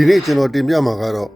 ဒီနေ့ကျွန်တော်တင်ပြမှာကတော့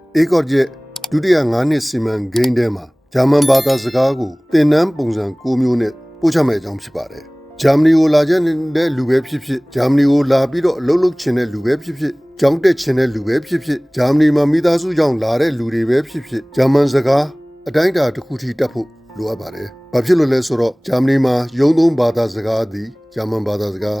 အေကော့ရဲ့ဒုတိယ9နှစ်စီမံကိန်းထဲမှာဂျာမန်ဘာသာစကားကိုသင်တန်းပုံစံ6မျိုးနဲ့ပို့ချမယ့်အကြောင်းဖြစ်ပါတယ်ဂျာမနီကိုလာကြတဲ့လူပဲဖြစ်ဖြစ်ဂျာမနီကိုလာပြီးတော့အလုပ်လုပ်ချင်တဲ့လူပဲဖြစ်ဖြစ်ကျောင်းတက်ချင်တဲ့လူပဲဖြစ်ဖြစ်ဂျာမနီမှာမိသားစုကြောင့်လာတဲ့လူတွေပဲဖြစ်ဖြစ်ဂျာမန်စကားအတိုင်းအတာတစ်ခုထိတက်ဖို့လိုအပ်ပါတယ်။ဘာဖြစ်လို့လဲဆိုတော့ဂျာမနီမှာရုံးသုံးဘာသာစကားသည်ဂျာမန်ဘာသာစကား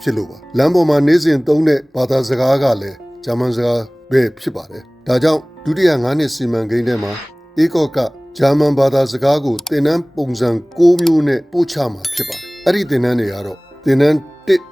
ဖြစ်လို့ပါ။လမ်းပေါ်မှာနေစဉ်သုံးတဲ့ဘာသာစကားကလည်းဂျာမန်စကား ပဲဖြစ်ပါတယ်။ဒါကြောင့်ဒုတိယ9နှစ်စီမံကိန်းထဲမှာအေကော့ကဂျာမန်ဘာသာစကားကိုသင်တန်းပုံစံ6မျိုးနဲ့ပို့ချမှာဖြစ်ပါတယ်။အဲ့ဒီသင်တန်းတွေကတော့သင်တန်း1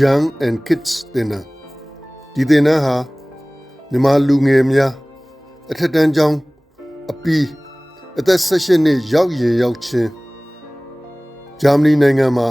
Young and Kids သင်တန်းဒီသင်တန်းဟာမြန်မာလူငယ်များအထက်တန်းကျောင်းအပီးအသက်16နှစ်ရောက်ရင်ရောက်ချင်းဂျာမနီနိုင်ငံမှာ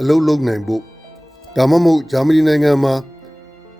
အလုပ်လုပ်နိုင်ဖို့ဒါမှမဟုတ်ဂျာမနီနိုင်ငံမှာ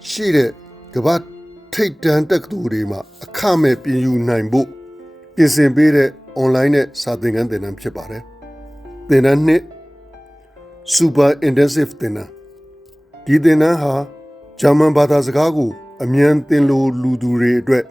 ရှိတဲ့ ကမ္ဘာထိပ်တန်းတက္ကသိုလ်တွေမှာအခမဲ့ပြင်ယူနိုင်ဖို့ပြင်ဆင်ပေးတဲ့ online နဲ့စာသင်ခန်းသင်တန်းဖြစ်ပါတယ်။သင်တန်းနှစ် super intensive သင်တန်းဒီသင်တန်းဟာဂျာမန်ဘာသာစကားကို အမြန်သင်လိုလူသူတွေအတွက်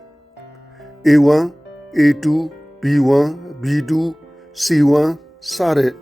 A1 A2 B1 B2 C1 စတဲ့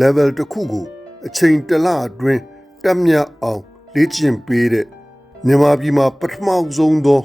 level တစ်ခုကို အချိန်တစ်လအတွင်းတက်မြတ်အောင်လေ့ကျင့်ပေးတဲ့ မြန်မာပြည်မှာပထမဆုံးသော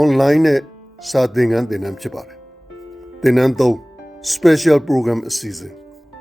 online နဲ့စာသင်ခန်းသင်တန်းဖြစ်ပါတယ်။သင်တန်း3 special program အစီအစဉ်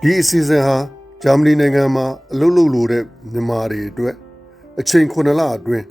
ဒီအစီအစဉ်ဟာဂျာမနီနိုင်ငံမှာအလုပ်လုပ်လို့တဲ့မြန်မာတွေအတွက်အချိန်9လအတွင်း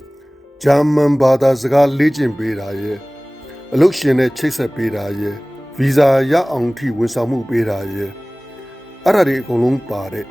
ဂျာမန်ဘာသာစကားလေ့ကျင့်ပေးတာရဲ့အလုပ်ရှင်နဲ့ချိတ်ဆက်ပေးတာရဲ့ဗီဇာရအောင်ထိဝန်ဆောင်မှုပေးတာရဲ့အဲ့ဒါတွေအကုန်လုံးပါတဲ့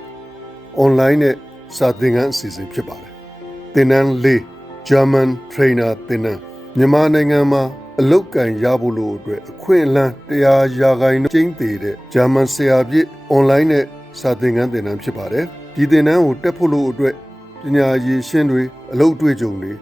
online နဲ့စာသင်ခန်းအစီအစဉ်ဖြစ်ပါတယ်။သင်တန်း၄ German Trainer သင်တန်းမြန်မာနိုင်ငံမှာအလုတ်ကန်ရဖို့လို့အတွက်အခွင့်အလမ်းတရားရာဂိုင်းကျင်းသေးတဲ့ဂျာမန်ဆရာပြည့် online နဲ့စာသင်ခန်းသင်တန်းဖြစ်ပါတယ်။ဒီသင်တန်းကိုတက်ဖို့လို့အတွက်ပညာရည်ရှင်းတွေအလုပ်အတွေ့အကြုံတွေ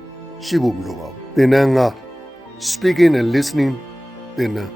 ရှိဖို့မလိုပါဘူး။သင်တန်း၅ Speaking and Listening သင်တန်း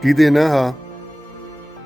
ဒီသင်တန်းဟာ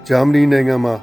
ဂျာမနီနိုင်ငံမှာ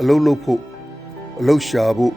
အလုပ်လုပ်ဖို့အလုပ်ရှာဖို့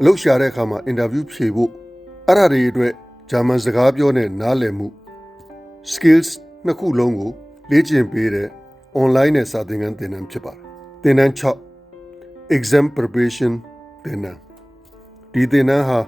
အလုပ်ရှာတဲ့အခါမှာအင်တာဗျူးဖြေဖို့ အဲ့ဒါတွေအတွက်ဂျာမန်စကားပြောနဲ့နားလည်မှု skills နှစ်ခုလုံးကိုလေ့ကျင့်ပေးတဲ့ online နဲ့စာသင်ခန်းသင်တန်းဖြစ်ပါတယ်။သင်တန်း6 exam preparation သင်တန်းဒီသင်တန်းဟာ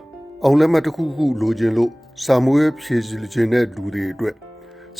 အောင်လက်မှတ်တစ်ခုခုလိုချင်လို့စာမွေးဖြည့်ခြင်းတဲ့လူတွေအတွက်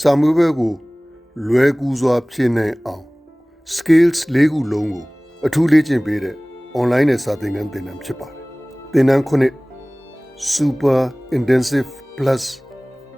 စာမွေးဘက်ကိုလွယ်ကူစွာဖြည့်နိုင်အောင် skills လေးခုလုံးကိုအထူးလေ့ကျင့်ပေးတဲ့ online နဲ့စာသင်ခန်းသင်တန်းဖြစ်ပါတယ်။သင်တန်းခုနှစ် super intensive plus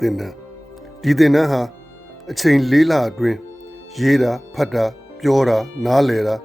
သင်တန်းဒီသင်တန်းဟာအချိန်၄လအတွင်းရေးတာဖတ်တာပြောတာနားလည်တာ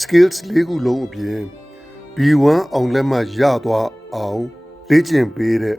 skills လေးခုလုံးအပြင် B1 အောင်လက်မှရသွားအောင်လေ့ကျင့်ပေးတဲ့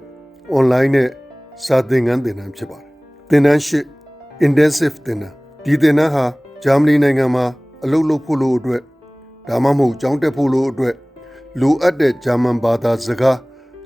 online နဲ့စာသင်ခန်းသင်တန်းဖြစ်ပါတယ်သင်တန်းရှိ intensive သင်တန်းဒီသင်တန်းဟာဂျာမနီနိုင်ငံမှာအလုပ်လုပ်ဖို့လို့အတွက်ဒါမှမဟုတ်ကျောင်းတက်ဖို့လို့အတွက်လိုအပ်တဲ့ဂျာမန်ဘာသာစကား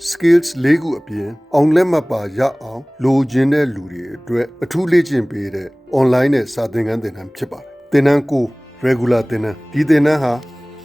skills လေးခုအပြင်အောင်လက်မှတ်ပါရအောင်လိုချင်တဲ့လူတွေအတွက်အထူးလေ့ကျင့်ပေးတဲ့ online နဲ့စာသင်ခန်းသင်တန်းဖြစ်ပါတယ်သင်တန်းကို regular သင်တန်းဒီသင်တန်းဟာ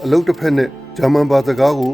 အလုပ်တစ်ဖက်နဲ့ဂျာမန်ဘာသာစကားကို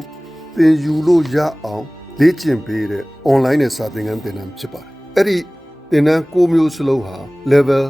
သင်ယူလို့ရအောင်လေ့ကျင့်ပေးတဲ့ online နဲ့စာသင်ခန်းသင်တန်းဖြစ်ပါတယ်အဲ့ဒီသင်တန်း6မျိုးစလုံးဟာ level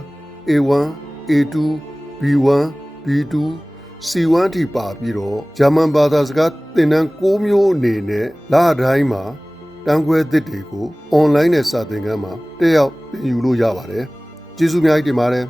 A1 A2 B1 B2 C1 ထိပါပြီးတော့ဂျာမန်ဘာသာစကားသင်တန်း6မျိုးအနေနဲ့လတိုင်းမှာတန်းခွဲသစ်တွေကို online နဲ့စာသင်ခန်းမှာတက်ရောက်သင်ယူလို့ရပါတယ်ကျေးဇူးအများကြီးတင်ပါတယ်